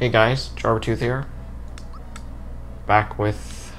Hey guys, Jarbatooth here. Back with...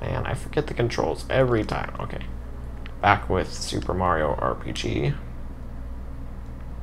Man, I forget the controls every time. Okay. Back with Super Mario RPG.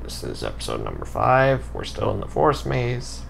This is episode number 5. We're still in the Forest Maze.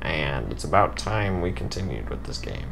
And it's about time we continued with this game.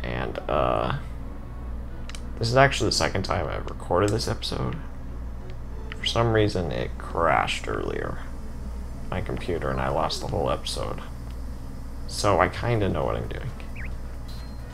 And, uh... This is actually the second time I've recorded this episode. For some reason, it crashed earlier. My computer, and I lost the whole episode. So I kind of know what I'm doing.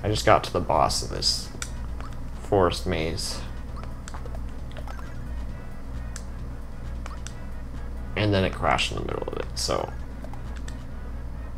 I just got to the boss of this forest maze. And then it crashed in the middle of it, so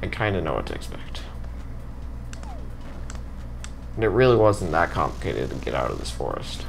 I kind of know what to expect. And it really wasn't that complicated to get out of this forest.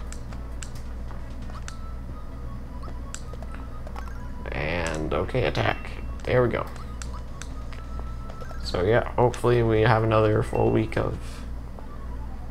Okay, attack. There we go. So yeah, hopefully we have another full week of,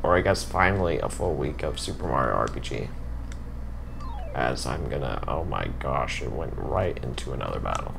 or I guess finally a full week of Super Mario RPG. As I'm gonna, oh my gosh, it went right into another battle.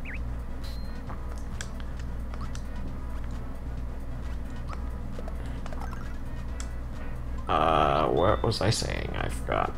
Uh, what was I saying? I forgot.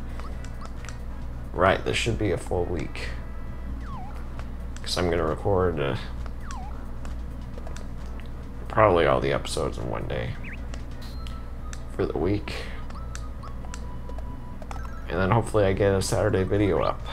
Right, this should be a full week. Because I'm going to record uh, probably all the episodes in one day for the week. And then hopefully I get a Saturday video up.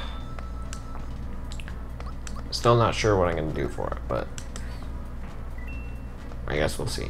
Still not sure what I'm going to do for it, but I guess we'll see.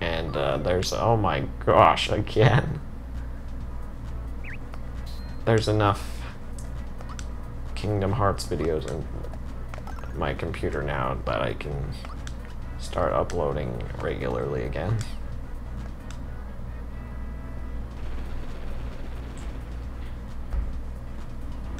And uh, there's, oh my gosh, again. There's enough Kingdom Hearts videos in my computer now that I can start uploading regularly again.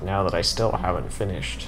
Now that I still haven't finished.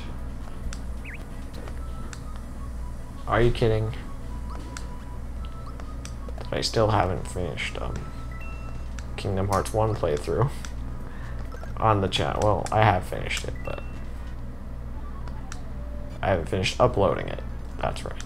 Are you kidding? I still haven't finished um, Kingdom Hearts 1 playthrough on the chat. Well, I have finished it, but I haven't finished uploading it. That's right.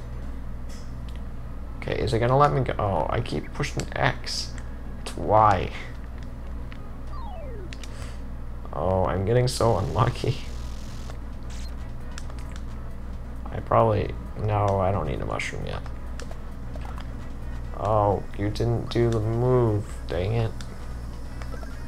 Okay, is it gonna let me go? Oh, I keep pushing X. It's Y. Oh, I'm getting so unlucky. I probably... No, I don't need a mushroom yet. Oh, you didn't do the move. Dang it.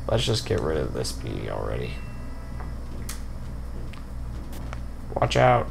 Let's just get rid of this bee already. Watch out.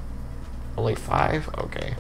Only five? Okay.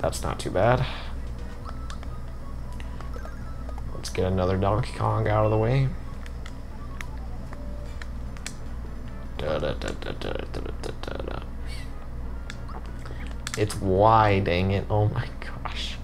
That's not too bad. Let's get another Donkey Kong out of the way. Da -da -da it's Y, dang it. Oh my gosh.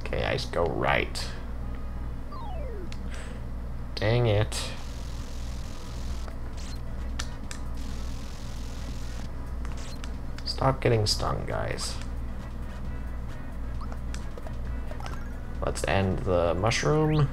Okay, I just go right. Dang it. Stop getting stung, guys. Let's end the mushroom.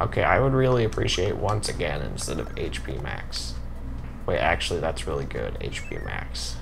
Okay, I would really appreciate once again instead of HP max. Wait, actually, that's really good. HP max.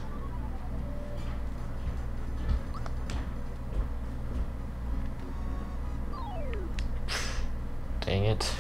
Dang it.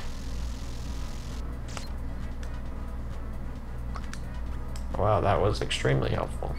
Wow, that was extremely helpful.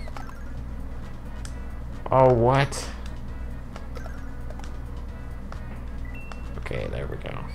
Oh, what? Okay, there we go.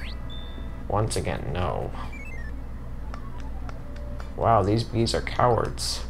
Once again, no. Wow, these bees are cowards.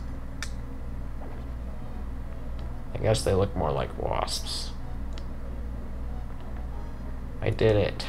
I guess they look more like wasps. I did it.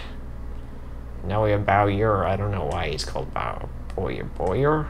Now we have Bowyer. I don't know why he's called Bow Boyer. Boyer?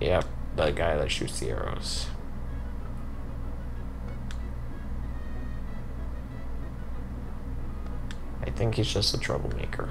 Yep, the guy that shoots the arrows. I think he's just a troublemaker.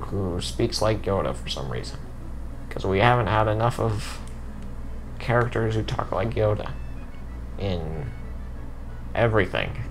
Who speaks like Yoda for some reason. Because we haven't had enough of characters who talk like Yoda in everything.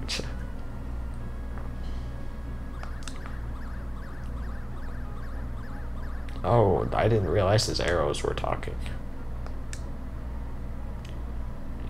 I didn't realize his arrows were talking.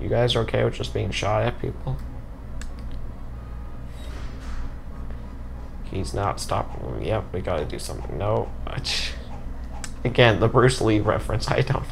You guys okay with just being shot at people? He's not stopping. Yep, we gotta do something. No. Again, the Bruce Lee reference, I don't.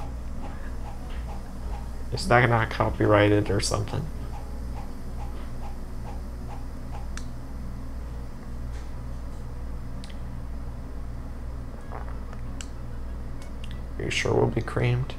Is that not copyrighted or something? Sure we'll be creamed?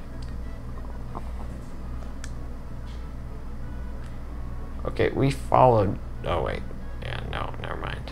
Okay, we followed... Oh, wait. Yeah, no, never mind.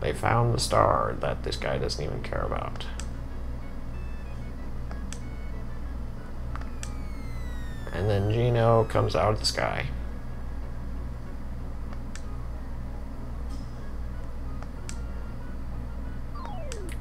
They found the star that this guy doesn't even care about. And then Geno comes out of the sky.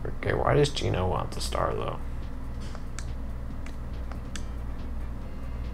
Okay, why does Geno want the star though?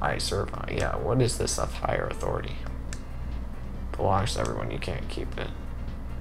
I serve, yeah, what is this of higher authority? Belongs to everyone, you can't keep it.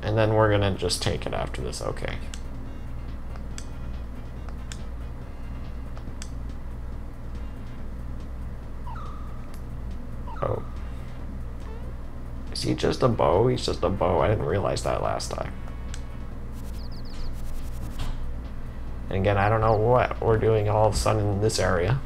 And then we're gonna just take it after this, okay. Oh. Is he just a bow? He's just a bow. I didn't realize that last time. And again, I don't know what we're doing all of a sudden in this area.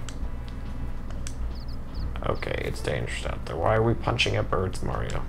Okay, it's dangerous out there. Why are we punching at birds, Mario?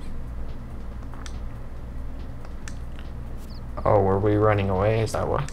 Oh, were we running away? Is that what?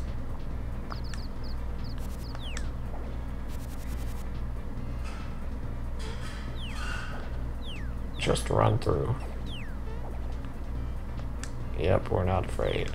Just run through. Yep, we're not afraid.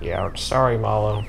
Yeah, sorry, Mallow.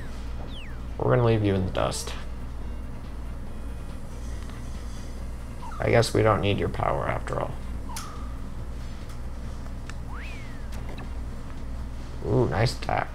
We're gonna leave you in the dust. I guess we don't need your power after all. Ooh, nice attack.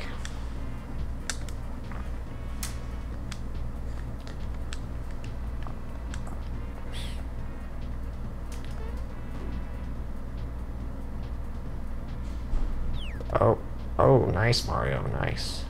Oh, oh, nice, Mario, nice.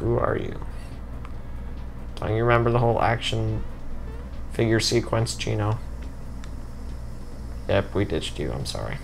Who are you? You remember the whole action figure sequence, Geno? Yep, we ditched you, I'm sorry.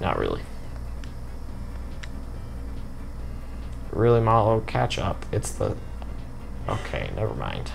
Not really. Really, Mallow, catch up. It's the... Okay, never mind.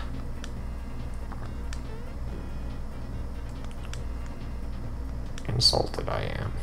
Insulted I am.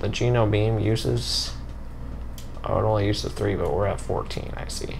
The Geno Beam uses... Oh, it only uses 3, but we're at 14, I see.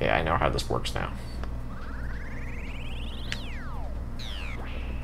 Okay, I know how this works now.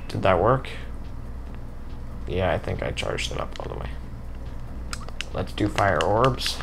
Did that work? Yeah, I think I charged it up all the way. Let's do fire orbs.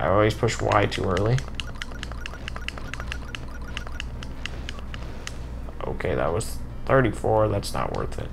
I always push Y too early. Okay, that was 34. That's not worth it.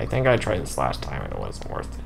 I think I tried this last time and it wasn't worth it.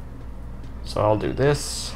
So I'll do this.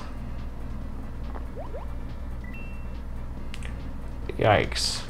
Yikes.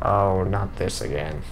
Oh, not this again.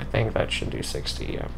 I think that should do 60, yep.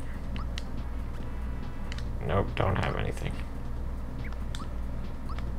Nope, don't have anything.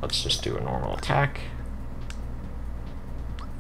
Let's just do a normal attack.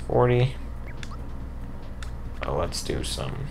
40. Oh, let's do some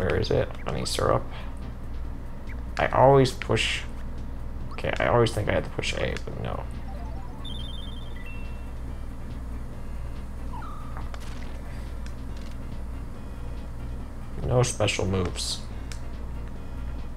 Where is it? Honey syrup. I always push... Okay, I always think I had to push A, but no. No special moves.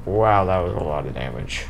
Wow, that was a lot of damage.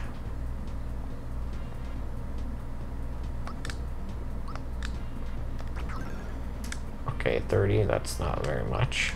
Okay, 30, that's not very much.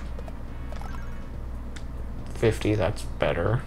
50, that's better.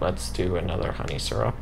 Let's do another honey syrup.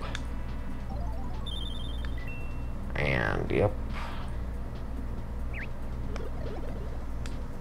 And, yep.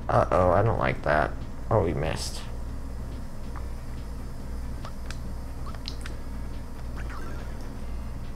Uh-oh, I don't like that. Oh, we missed.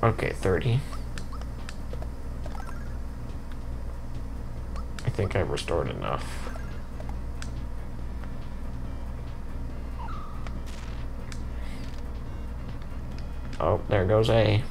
Okay, 30. I think I've restored enough. Oh, there goes A.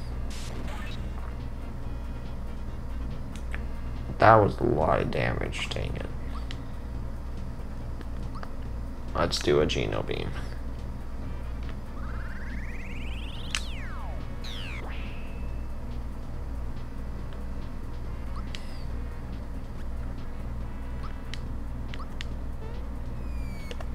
That was a lot of damage, dang it. Let's do a Geno Beam.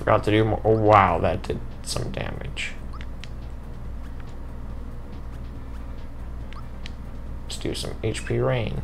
Forgot to do more. Oh, wow, that did some damage. Let's do some HP rain.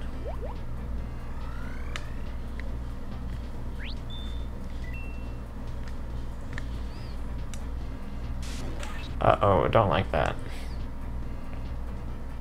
Uh-oh, I don't like that.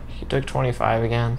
He took 25 again.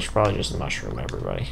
I should probably just mushroom everybody.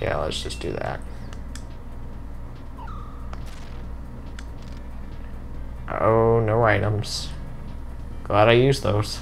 Yeah, let's just do that. Oh, no items. Glad I used those.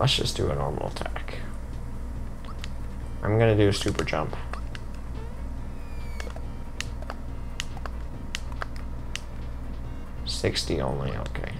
Let's just do a normal attack. I'm gonna do a super jump. Sixty only, okay.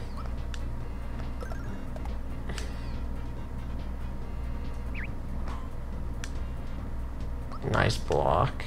Nice block.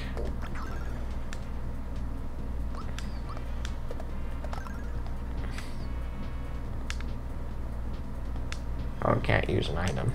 Can't use an item.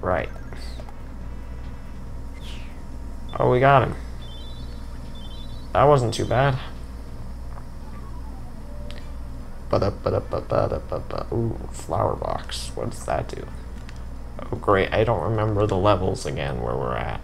Right. Oh, we got him. That wasn't too bad. Ooh, flower box. What does that do? Oh, great. I don't remember the levels again where we're at.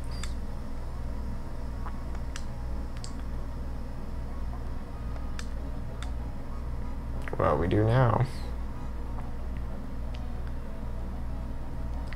Well, we do now.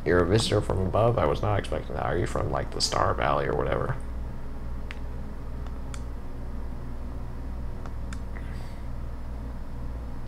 You're a visitor from above? I was not expecting that. Are you from, like, the Star Valley or whatever?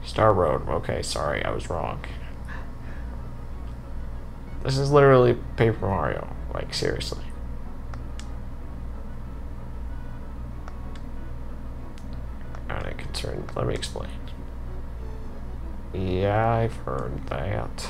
Star Road. Okay, sorry, I was wrong. This is literally Paper Mario. Like, seriously. Not a concern. Let me explain. Yeah, I've heard that.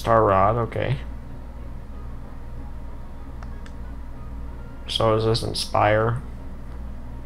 Star Rod, okay. So does this inspire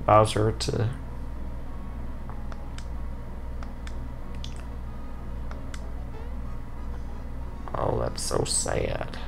Bowser to... Oh, that's so sad.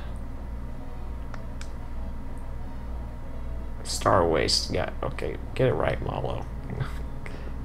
Star Waste, yeah, okay, get it right, Mallow.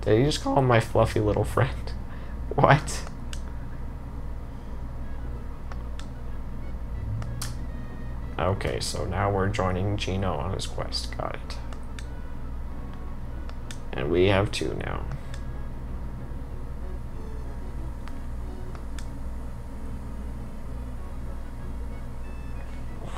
Did you just call him my fluffy little friend? What? Okay, so now we're joining Geno on his quest. Got it. And we have two now.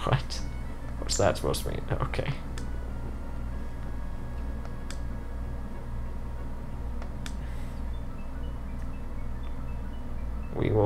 What? What's that supposed to mean? Okay.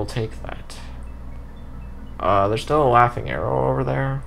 Take that. Uh, there's still a laughing arrow over there.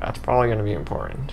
That's probably going to be important.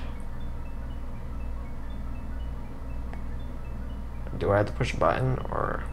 Do I have to push a button, or...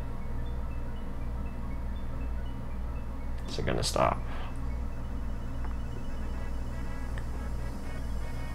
Is it going to stop?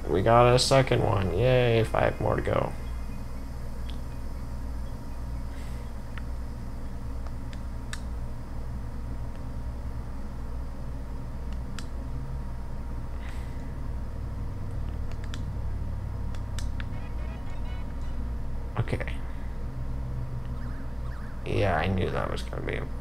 we got a second one. Yay, five more to go. Okay. Yeah, To be important.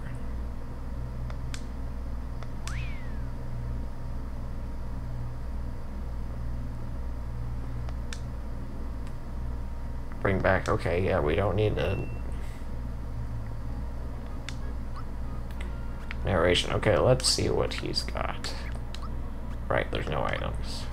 Bring back, okay, yeah, we don't need a narration. Okay, let's see what he's got. Right, there's no items.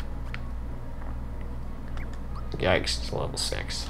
Yikes, it's level 6.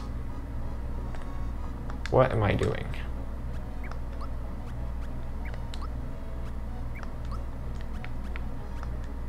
What am I doing?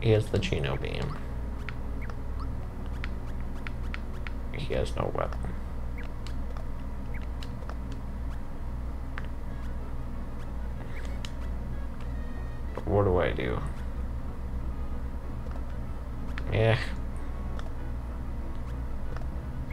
Has the Geno beam. He has no weapon. What do I do? Yeah.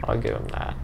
I'll give him that.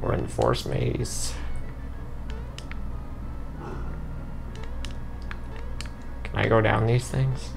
We're in Forest Maze. I go down these things?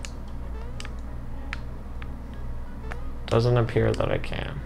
Doesn't appear that I can.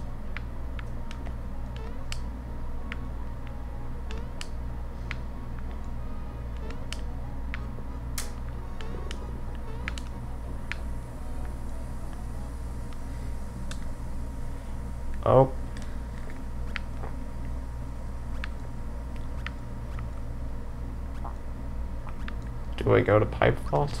Do I go to Pipe Vault?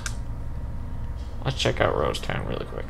Let's check out Rosetown really quick.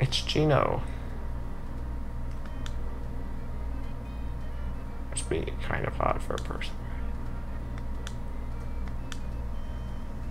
It's Geno. Must be kind of odd for a person.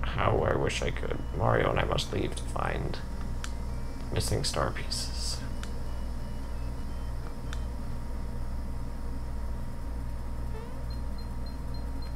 How I wish I could. Mario and I must leave to find missing star pieces.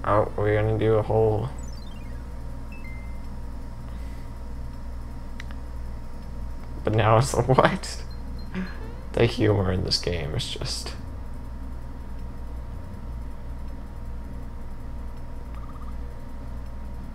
Oh, we're gonna do a whole... But now it's what? the humor in this game is just...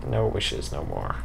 No wishes, no more.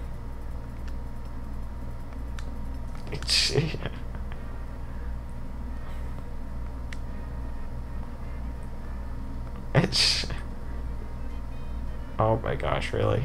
it's... Oh my gosh, really?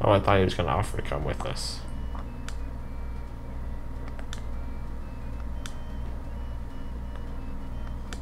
Oh, I thought he was going to offer to come with us.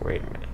Wait a minute.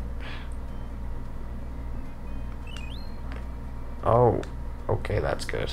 Oh, okay, that's good.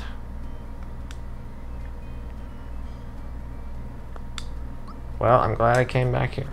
Well, I'm glad I came back here.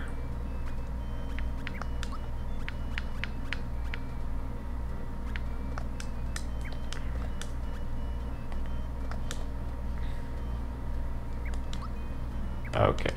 Okay.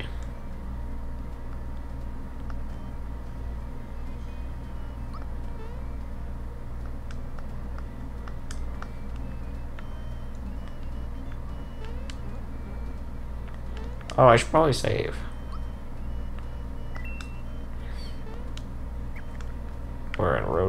Oh, I should probably save.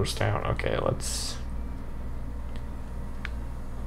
We're in Rosetown. Okay, let's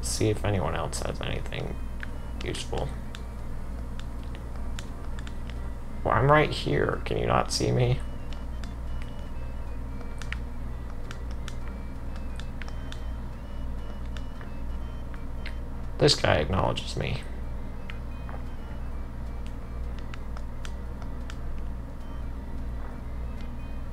see if anyone else has anything useful. Well, I'm right here. Can you not see me? This guy acknowledges me.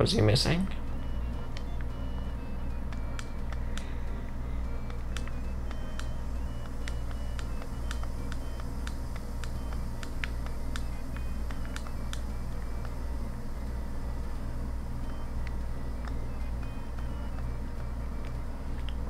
Was he missing?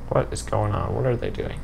What is going on? What are they doing?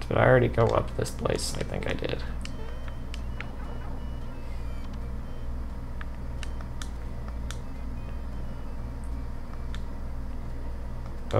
Did I already go up this place? I think I did.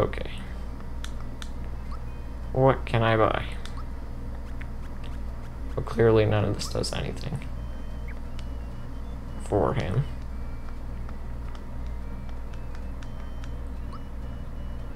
Okay. What can I buy? Well, clearly none of this does anything for him.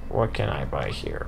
What can I buy here?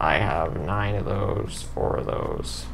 I have nine of those, four of those.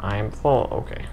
I'm full, okay.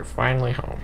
You're finally home.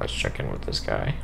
Let's check in with this guy.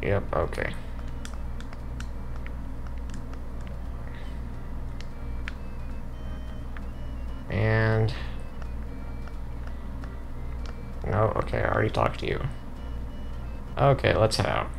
Yep, okay. And... No, okay, I already talked to you. Okay, let's head out.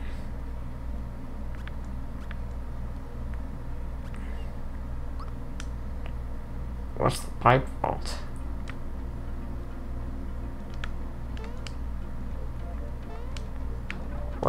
What's the pipe vault?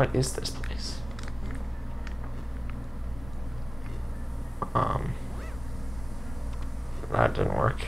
What is this place? Um, that didn't work.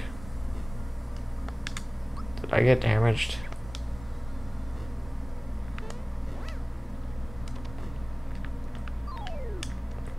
Did I get damaged?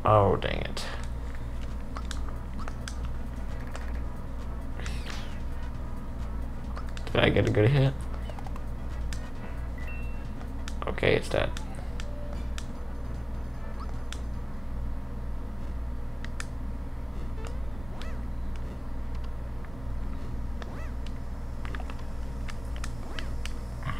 Oh, dang it. Did I get a good hit?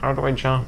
How do I jump?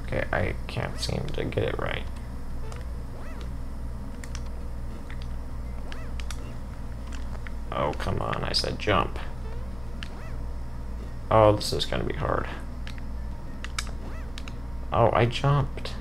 Okay, I can't seem to get it right. Oh, come on, I said jump. Oh, this is gonna be hard. Oh, I jumped.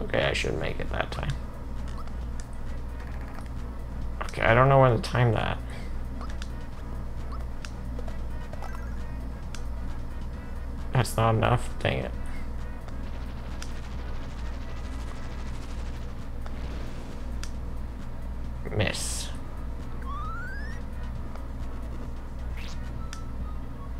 Okay, I should make it that time. I don't know when to time that. That's not enough? Dang it. Miss.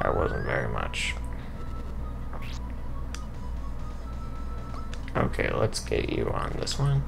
That wasn't very much. Okay, let's get you on this one.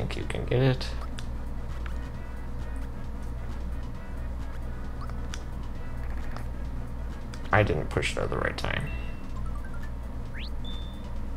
Think you can get it. I didn't push it at the right time.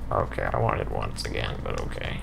Okay, I wanted once again, but okay.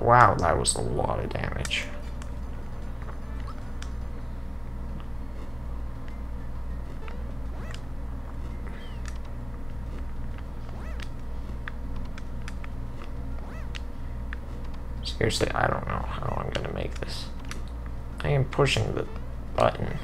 Wow, that was a lot of damage. Seriously, I don't know how I'm gonna make this. I am pushing the button.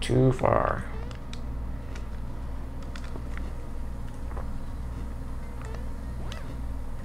Too far.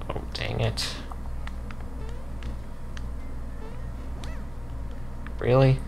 Oh, dang it. Really?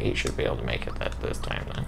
He should be able to make it that this time then.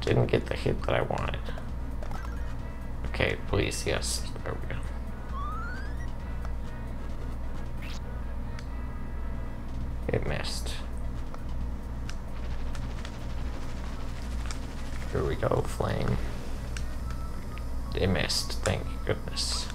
Didn't get the hit that I wanted. Okay, please, yes. There we go. It missed. Here we go, flame. It missed, thank goodness.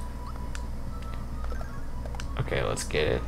Okay, let's get it.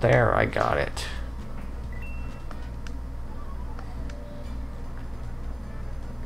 There, I got it.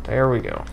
There we go.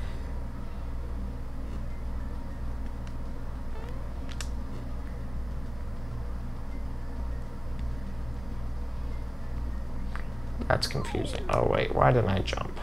That's confusing. Oh wait, why didn't I jump?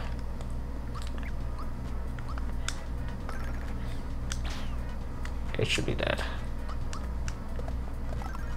It should be dead.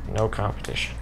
No competition.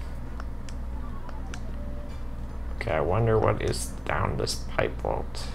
Okay, I wonder what is down this pipe vault.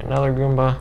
Another Goomba.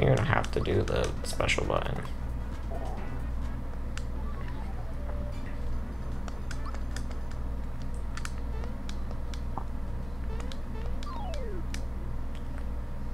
You're gonna have to do the special button.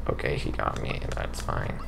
Okay, he got me, that's fine.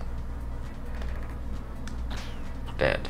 Dead.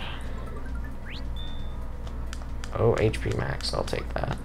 Oh, HP max, I'll take that.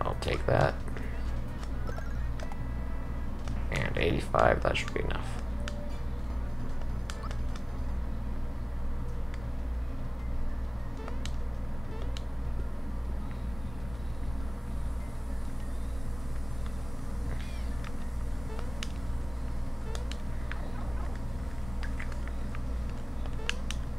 I'll take that. And 85, that should be enough.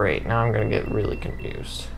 Great, now I'm gonna get really confused.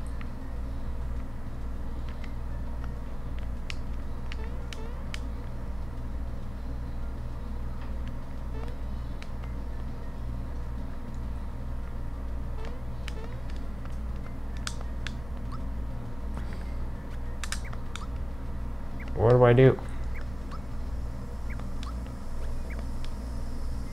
What do I do?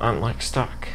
I'm like stuck.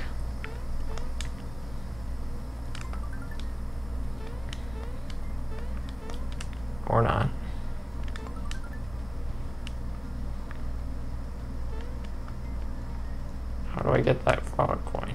Do I get that frog coin?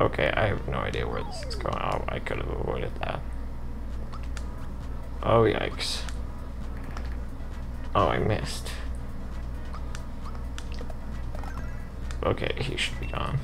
Okay, I have no idea where this is going. Oh, I could have avoided that. Oh, yikes. Oh, I missed. Okay, he should be gone.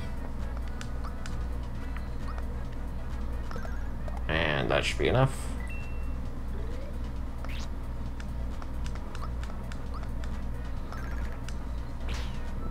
And that should be enough.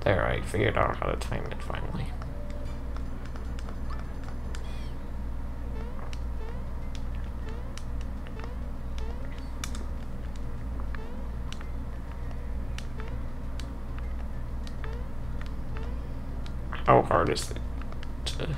There, I figured out how to time it finally. How hard is it to...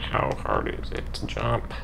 How hard is it to jump?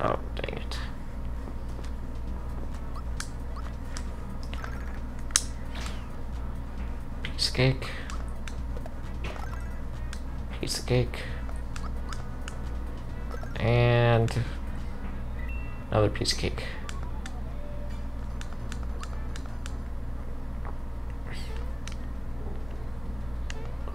Oh, dang it. Piece of cake. Piece of cake. And another piece of cake.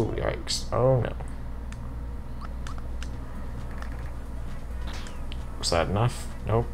Ooh, yikes. Oh no. Was that enough? Nope.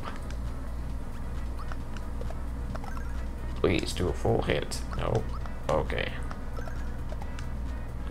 Please do a full hit. Nope. Okay.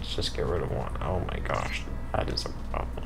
Let's just get rid of one. Oh my gosh. That is a problem.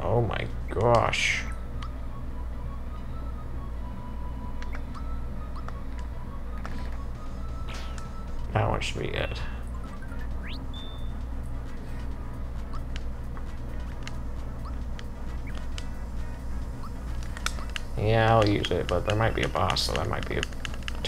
Oh my gosh. That one should be good. Yeah, I'll use it, but there might be a boss, so that might be a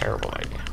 terrible idea.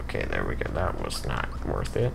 Okay, there we go. That was not worth it.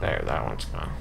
There, that one's gone.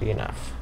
Be enough.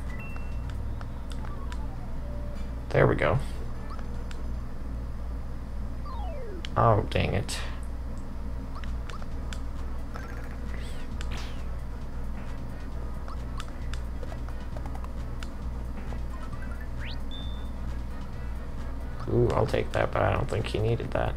There we go. Oh, dang it. I'll take that, but I don't think he needed that.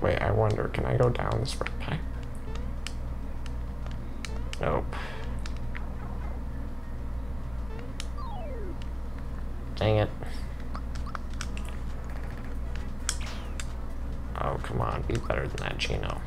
Wait, I wonder, can I go down this red pipe? Nope. Dang it. Oh, come on, be better than that, Geno.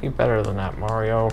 Be better than that, Mario.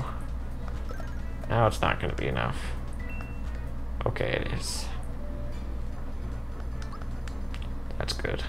Now it's not going to be enough. Okay, it is. That's good.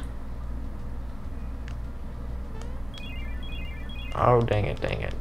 Oh, dang it, dang it.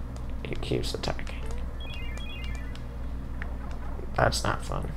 It keeps attacking. That's not fun.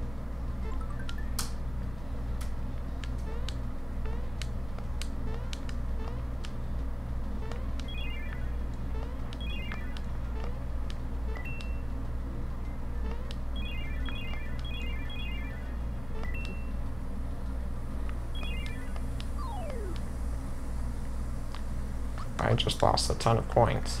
I just lost a ton of coins.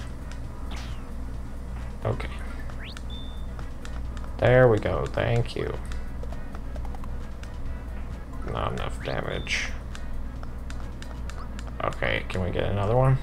Okay. There we go, thank you. Not enough damage. Okay, can we get another one?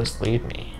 This lead me?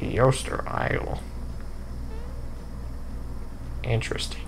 Yoster Isle. Interesting.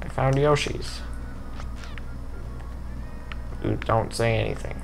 I found Yoshi's. Who don't say anything.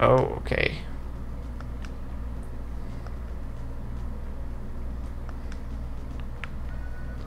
Oh, okay.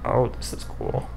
Oh, this is cool.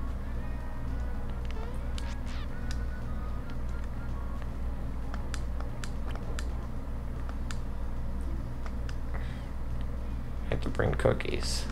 I have to bring cookies.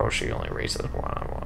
Oh, she only races one on one.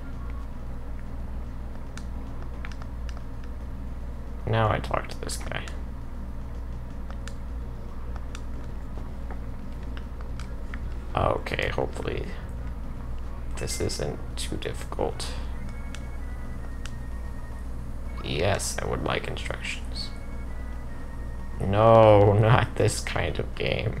No, not this kind of game.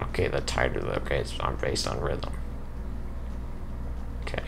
Okay, the title, okay, it's on based on rhythm. Okay.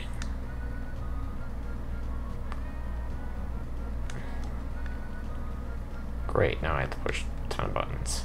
Great, now I have to push a ton of buttons.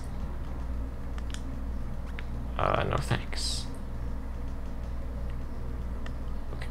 Uh, no thanks.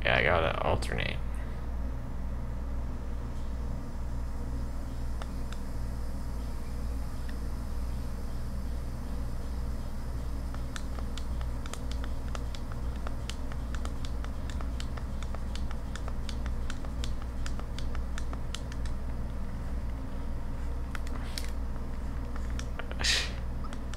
Okay, I gotta alternate.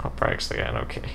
I'll practice again, okay.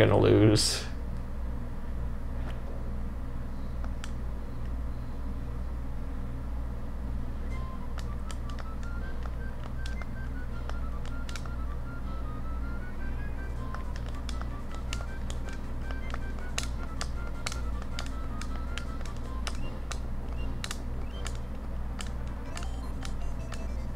I'm gonna lose.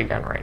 Again right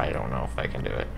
I don't know if I can do it.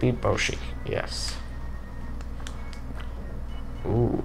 Beat Boshi, yes. Ooh.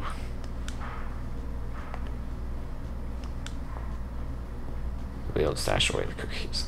We'll stash away the cookies.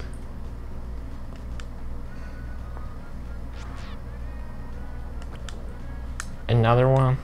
Another one?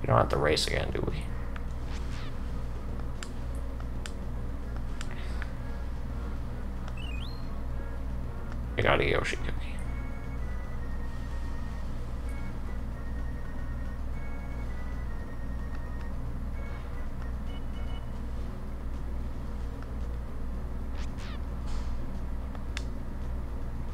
We don't have to race again, do we? I got a Yoshi cookie.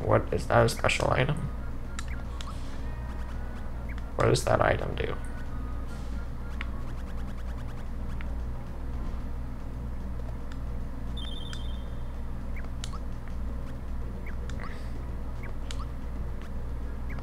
What is that a special item? What does that item do?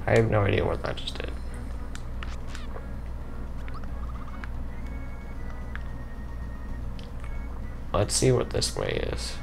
I have no idea what that just did. Let's see what this way is.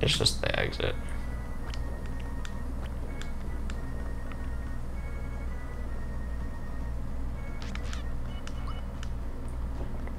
It's just the exit.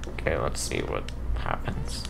Okay, let's see what happens.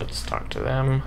Let's talk to them.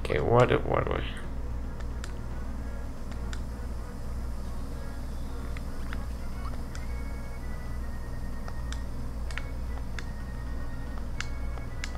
Okay, what what we?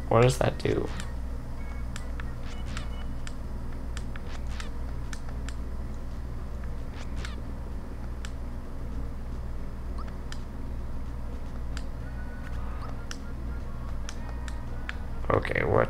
What does that do?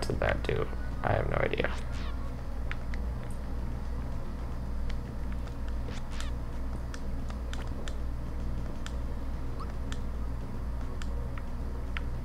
Did that do? I have no idea.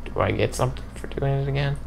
Do I get something for doing it again?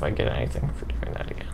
If I get anything for doing that again.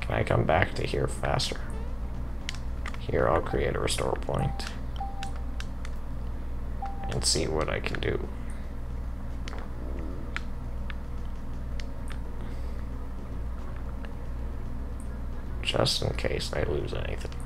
Can I come back to here faster? Here, I'll create a restore point and see what I can do. Just in case I lose anything.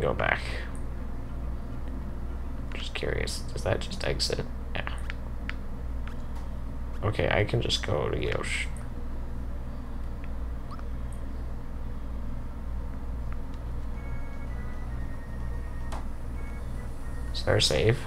can go back. Just curious, does that just exit? Yeah. Okay, I can just go to Yosh. Star save.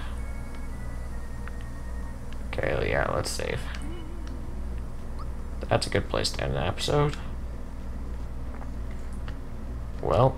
Okay, yeah, let's save. That's a good place to end the episode. Well,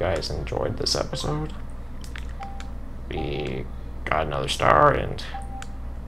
guys enjoyed this episode. We got another star, and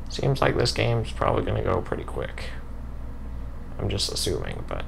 seems like this game's probably going to go pretty quick. I'm just assuming, but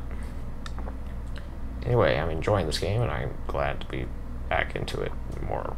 anyway, I'm enjoying this game, and I'm glad to be back into it more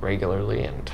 regularly, and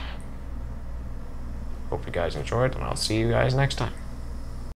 hope you guys enjoyed, and I'll see you guys next time.